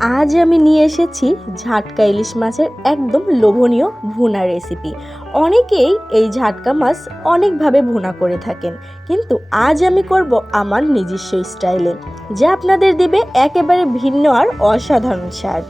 আজ আমি নিয়ে এসেছি ঝাটকা ইলিশ মাছের একদম লোভনীয় ভুনা রেসিপি অনেকেই এই ঝাটকা মাছ অনেকভাবে ভুনা করে থাকেন, কিন্তু আজ আমি করব আমার নিজস্ব স্টাইলে, যা আপনাদের দেবে একেবারে ভিন্ন আর অসাধারণ স্বাদ।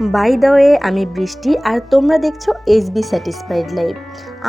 বাই দ্য ওয়ে আমি বৃষ্টি আর তোমরা দেখছ এইচ বি স্যাটিসফাইড লাইফ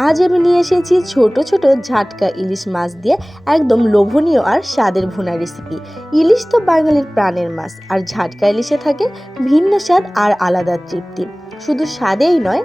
আজ আমি নিয়ে এসেছি ছোট ছোট ঝাটকা ইলিশ মাছ দিয়ে একদম লোভনীয় আর স্বাদের ভুনা রেসিপি ইলিশ তো বাঙালির প্রাণের মাছ, আর ঝাটকা ইলিশে থাকে ভিন্ন স্বাদ আর আলাদা তৃপ্তি। শুধু স্বাদেই নয়,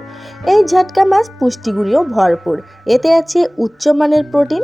এই ঝাটকা মাছ পুষ্টিগুণীয় ভরপুর। এতে আছে উচ্চমানের protein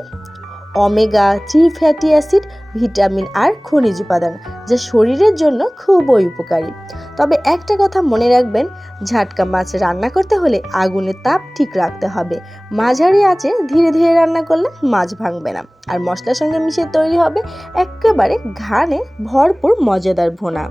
omega three fatty acid vitamin আর খনিজ উপাদান, যা শরীরের জন্য খুবই উপকারী। তবে একটা কথা মনে রাখবেন, ঝাটকা মাছ রান্না করতে হলে আগুনের তাপ ঠিক রাখতে হবে। মাঝারি আছে ধীরে ধীরে রান্না করলে মাছ ভাঙবে না। আর মশলার সঙ্গে মিশে তৈরি হবে একেবারে ঘানে ভরপুর মজাদার ভোনা।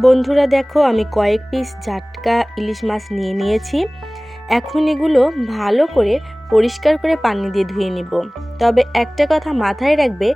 বন্ধুরা দেখো, আমি কয়েক পিস ঝাটকা ইলিশ মাছ নিয়ে নিয়েছি। এখন এগুলো ভালো করে পরিষ্কার করে পানি দিয়ে ধুয়ে নিব। তবে একটা কথা মাথায় রাখবে,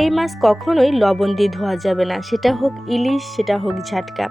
এই মাছ কখনোই লবণ দিয়ে ধোয়া যাবে না। সেটা হোক ইলিশ, সেটা হোক ঝাটকা।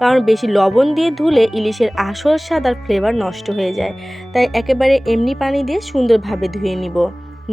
কারণ বেশি লবণ দিয়ে ধুলে ইলিশের আসল স্বাদ আর ফ্লেভার নষ্ট হয়ে যায়। তাই একেবারে এমনি পানি দিয়ে সুন্দরভাবে ধুয়ে নিব।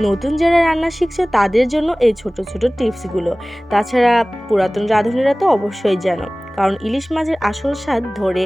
নতুন যারা রান্না শিখছে তাদের জন্য এই ছোট ছোট টিপসগুলো। তাছাড়া পুরাতন রাঁধুনিরা তো অবশ্যই জানো, কারণ ইলিশ মাছের আসল স্বাদ ধরে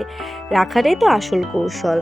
রাখাটাই তো আসল কৌশল।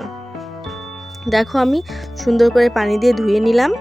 দেখো আমি সুন্দর করে পানি দিয়ে ধুয়ে নিলাম।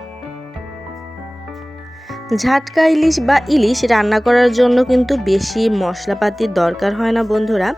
ঝাটকা ইলিশ বা ইলিশ রান্না করার জন্য কিন্তু বেশি মশলাপাতির দরকার হয় না বন্ধুরা।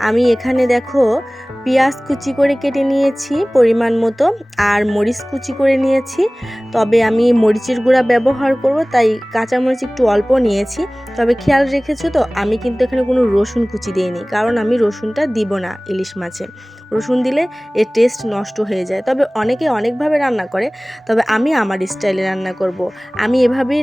আমি এখানে দেখো পেঁয়াজ কুচি করে কেটে নিয়েছি, পরিমাণ মতো, আর মরিচ কুচি করে নিয়েছি। তবে আমি মরিচের গুঁড়া ব্যবহার করব, তাই কাঁচামরিচ একটু অল্প নিয়েছি। তবে খেয়াল রেখেছো তো, আমি কিন্তু এখানে কোনো রসুন কুচি দিইনি, কারণ আমি রসুনটা দিব না ইলিশ মাছে। রসুন দিলে এর টেস্ট নষ্ট হয়ে যায়। তবে অনেকে অনেকভাবে রান্না করে, তবে আমি আমার স্টাইলে রান্না করব। আমি এভাবেই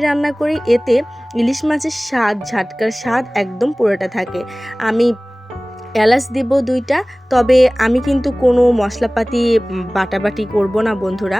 রান্না করি, এতে ইলিশ মাছের স্বাদ, ঝাটকার স্বাদ একদম পুরোটা থাকে। আমি এলাচ দেব দুইটা, তবে আমি কিন্তু কোনো মশলাপাতি বাটাবাটি করব না বন্ধুরা।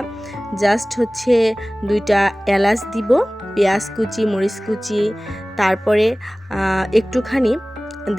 জাস্ট হচ্ছে দুইটা এলাচ দিব, পেঁয়াজ কুচি, মরিচ কুচি, তারপরে একটুখানি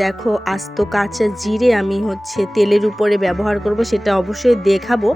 দেখো আস্ত কাঁচা জিরে আমি হচ্ছে তেলের উপরে ব্যবহার করব, সেটা অবশ্যই দেখাবো।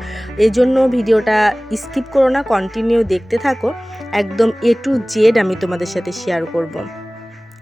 এই জন্য ভিডিওটা স্কিপ করো না কন্টিনিউ দেখতে থাকো। একদম এ টু জেড আমি তোমাদের সাথে শেয়ার করব।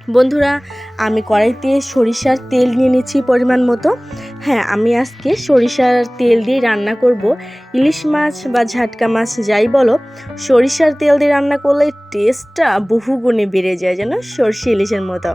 বন্ধুরা, আমি কড়াইতে সরিষার তেল নিয়ে নিচ্ছি পরিমাণ মতো। হ্যাঁ আমি আজকে সরিষার তেল দিয়ে রান্না করব। ইলিশ মাছ বা ঝাটকা মাছ যাই বলো, সরিষার তেল দিয়ে রান্না করলে টেস্টটা বহু গুণে বেড়ে যায় যেন সর্ষে ইলিশের মতো।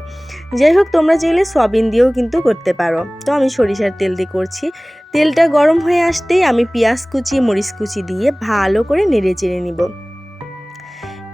যাই হোক, তোমরা চাইলে সয়াবিন দিয়েও কিন্তু করতে পারো। তো আমি সরিষার তেল দিয়ে করছি। তেলটা গরম হয়ে আসতেই আমি পেঁয়াজ কুচি, মরিচ কুচি দিয়ে ভালো করে নেড়ে চেড়ে নিব।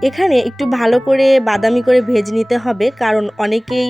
এখানে একটু ভালো করে বাদামি করে ভেজে নিতে হবে, কারণ অনেকেই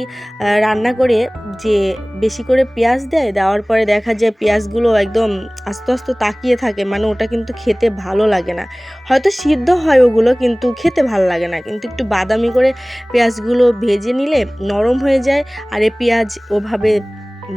রান্না করে যে বেশি করে পেঁয়াজ দেয়, দেওয়ার পরে দেখা যায় পেঁয়াজগুলো একদম আস্তে আস্তে তাকিয়ে থাকে মানে ওটা কিন্তু খেতে ভালো লাগে না। হয়তো সিদ্ধ হয় ওগুলো, কিন্তু খেতে ভালো লাগে না। কিন্তু একটু বাদামি করে পেঁয়াজগুলো ভেজে নিলে নরম হয়ে যায়, আর এ পেঁয়াজ ওভাবে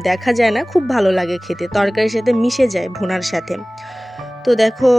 দেখা যায় না, খুব ভালো লাগে খেতে। তরকারির সাথে মিশে যায় ভুনার সাথে। তো দেখো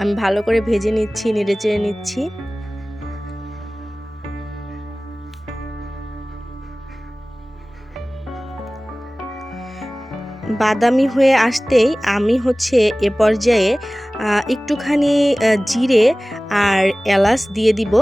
আমি ভালো করে ভেজে নিচ্ছি, নেড়ে চেড়ে নিচ্ছি। বাদামি হয়ে আসতেই আমি হচ্ছে এ পর্যায়ে একটুখানি জিরে আর এলাচ দিয়ে দিব।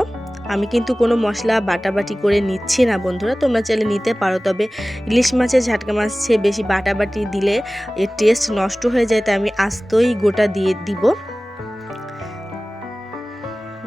আমি কিন্তু কোনো মশলা বাটাবাটি করে নিচ্ছি না বন্ধুরা, তোমরা চাইলে নিতে পারো, তবে ইলিশ মাছের ঝাটকা মাছে বেশি বাটাবাটি দিলে এর টেস্ট নষ্ট হয়ে যায়, তাই আমি আস্তই গোটা দিয়ে দিব।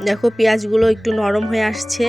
দেখো পেঁয়াজগুলো একটু নরম হয়ে আসছে।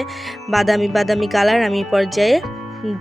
বাদামি বাদামি কালার আমি পর্যায়ে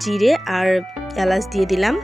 জিরে আর এলাচ দিয়ে দিলাম।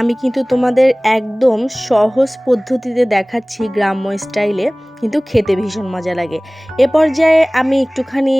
আমি কিন্তু তোমাদের একদম সহজ পদ্ধতিতে দেখাচ্ছি গ্রাম্য স্টাইলে, কিন্তু খেতে ভীষণ মজা লাগে। এ পর্যায়ে আমি একটুখানি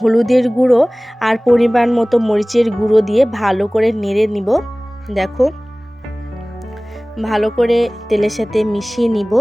হলুদের গুঁড়ো আর পরিমাণ মতো মরিচের গুঁড়ো দিয়ে ভালো করে নেড়ে নিব। দেখো। ভালো করে তেলের সাথে মিশিয়ে নিব।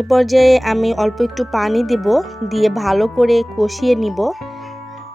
এ পর্যায়ে আমি অল্প একটু পানি দেব, দিয়ে ভালো করে কষিয়ে নিব।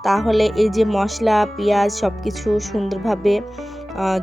তাহলে এই যে মশলা, পেঁয়াজ সব কিছু সুন্দরভাবে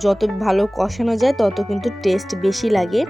যত ভালো কষানো যায়, তত কিন্তু টেস্ট বেশি লাগে।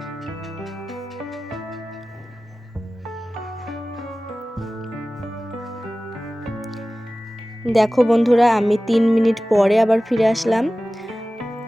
দেখো বন্ধুরা, আমি তিন মিনিট পরে আবার ফিরে আসলাম।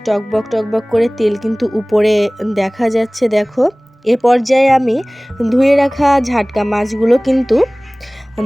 টকবক টকবক করে তেল কিন্তু উপরে দেখা যাচ্ছে, দেখো। এ পর্যায়ে আমি ধুয়ে রাখা ঝাটকা মাছগুলো কিন্তু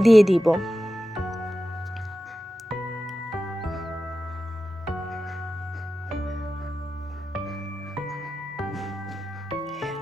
দিয়ে দিব।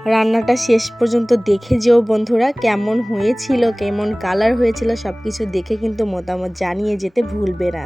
রান্নাটা শেষ পর্যন্ত দেখে যেও বন্ধুরা, কেমন হয়েছিল, কেমন কালার হয়েছিল সব কিছু দেখে কিন্তু মতামত জানিয়ে যেতে ভুলবে না।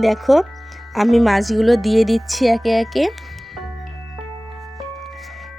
দেখো, আমি মাছগুলো দিয়ে দিচ্ছি একে একে।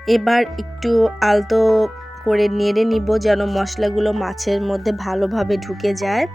এবার একটু আলতো করে নেড়ে নিব যেন মশলাগুলো মাছের মধ্যে ভালোভাবে ঢুকে যায়।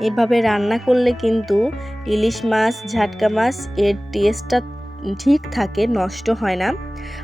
এভাবে রান্না করলে কিন্তু ইলিশ মাছ, ঝাটকা মাছ এর টেস্টটা ঠিক থাকে, নষ্ট হয় না।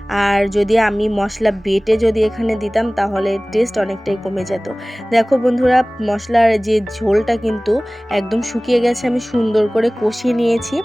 আর যদি আমি মশলা বেটে যদি এখানে দিতাম তাহলে টেস্ট অনেকটাই কমে যেত। দেখো বন্ধুরা, মশলার যে ঝোলটা কিন্তু একদম শুকিয়ে গেছে, আমি সুন্দর করে কষিয়ে নিয়েছি।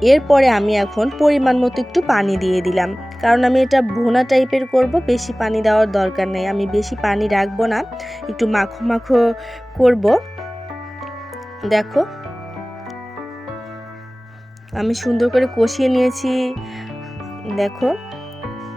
এরপরে আমি এখন পরিমাণ মতো একটু পানি দিয়ে দিলাম। কারণ আমি এটা ভুনা টাইপের করব, বেশি পানি দেওয়ার দরকার নেই। আমি বেশি পানি রাখব না, একটু মাখো মাখো করব। দেখো। আমি সুন্দর করে কষিয়ে নিয়েছি। দেখো,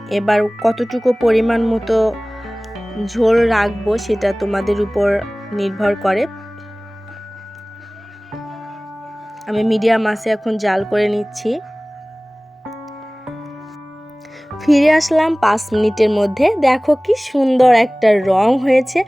এবার কতটুকু পরিমাণ মতো ঝোল রাখব সেটা তোমাদের উপর নির্ভর করে। আমি মিডিয়াম মাছে এখন জাল করে নিচ্ছি। ফিরে আসলাম পাঁচ মিনিটের মধ্যে। দেখো কি সুন্দর একটা রং হয়েছে,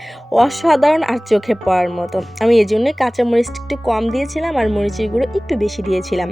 অসাধারণ আর চোখে পড়ার মতো। আমি এই জন্যই কাঁচামরিচটা একটু কম দিয়েছিলাম আর মরিচের গুঁড়ো একটু বেশি দিয়েছিলাম।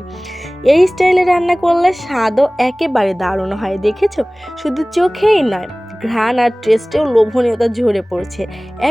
এই স্টাইলে রান্না করলে স্বাদও একেবারে দারুণ হয়, দেখেছ? শুধু চোখেই নয়, ঘ্রাণ আর টেস্টেও লোভনীয়তা ঝরে পড়ছে।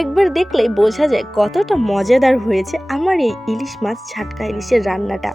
একবার দেখলেই বোঝা যায় কতটা মজাদার হয়েছে আমার এই ইলিশ মাছ ছাটকা ইলিশের রান্নাটা।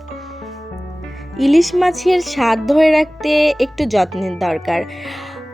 ইলিশ মাছের স্বাদ ধরে রাখতে একটু যত্নের দরকার।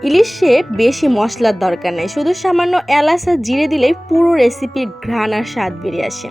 ইলিশে বেশি মশলার দরকার নেই, শুধু সামান্য এলাচ আর জিরে দিলেই পুরো রেসিপির ঘ্রাণ আর স্বাদ বেরিয়ে আসে।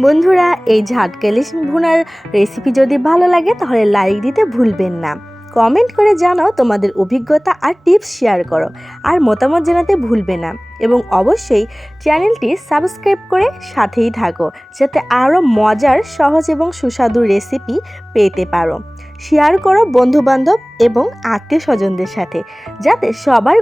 বন্ধুরা, এই ঝাটকা ইলিশ ভুনার রেসিপি যদি ভালো লাগে, তাহলে লাইক দিতে ভুলবেন না। কমেন্ট করে জানাও তোমাদের অভিজ্ঞতা আর টিপস শেয়ার করো। আর মতামত জানাতে ভুলবে না। এবং অবশ্যই চ্যানেলটি সাবস্ক্রাইব করে সাথেই থাকো, যাতে আরও মজার, সহজ এবং সুস্বাদু রেসিপি পেতে পারো। শেয়ার করো বন্ধুবান্ধব এবং আত্মীয় স্বজনদের সাথে, যাতে সবাই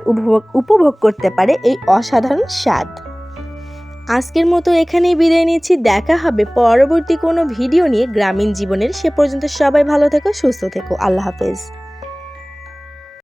উপভোগ উপভোগ করতে পারে এই অসাধারণ স্বাদ। আজকের মতো এখানেই বিদায় নিচ্ছি। দেখা হবে পরবর্তী কোনো ভিডিও নিয়ে। গ্রামীণ জীবনের সে পর্যন্ত সবাই ভালো থেকো, সুস্থ থেকো। আল্লাহ হাফেজ।